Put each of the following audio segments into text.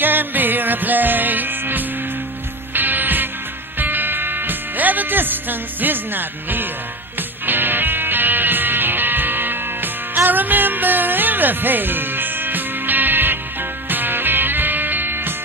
can be replaced. There the distance is not near. I remember every face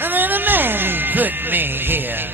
of every man who put me here.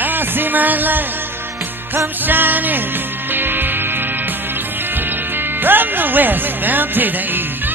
I see my light come shining from the west down to the east.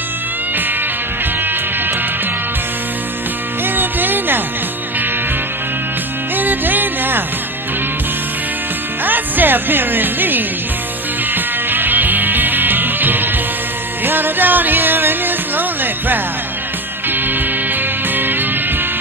I shall be released. Yonder down here in this lonely crowd,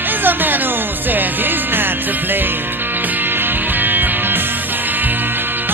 there's a man who says he's not to blame.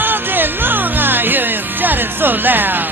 All day long I hear him shouting so loud,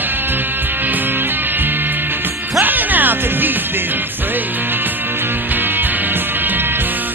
crying out that he's been betrayed.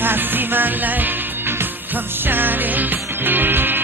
I see my light come shining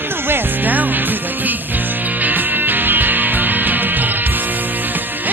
from the west down to the east.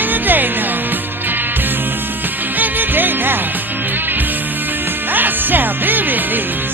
Any day now, any day now, I shall be released.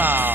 Fall.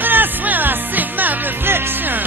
But I swear I see my reflection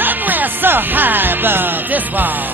somewhere so high above this wall.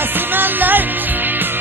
I see my light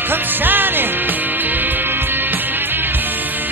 come shining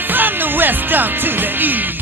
from the west down to the east.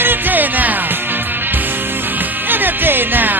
Any day now, any day now,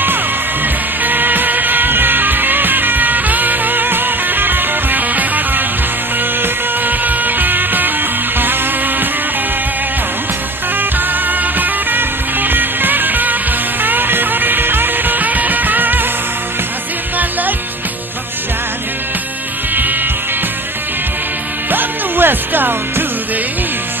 down to the east.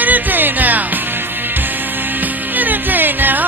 Any day now, any day now,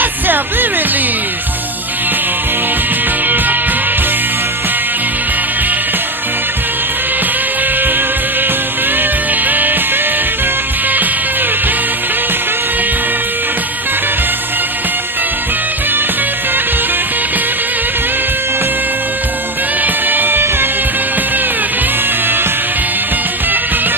I shall be released.